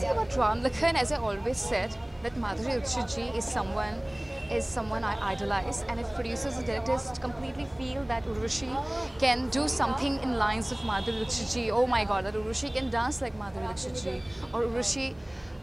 See about Ram Lakhan, as I always said, that Madhuri Dixit is someone is someone I idolize and if producers and directors completely feel that Urvashi can do something in lines of Madhuri Dixit oh my god, that Urvashi can dance like Madhuri Dixit or Urvashi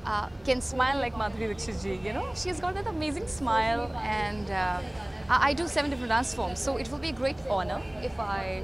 uh, can smile like Madhuri Dixit you know, she's got that amazing smile and uh, I, I do seven different dance forms so it will be a great honor if I,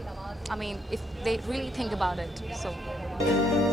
I mean, if they really think about it, so.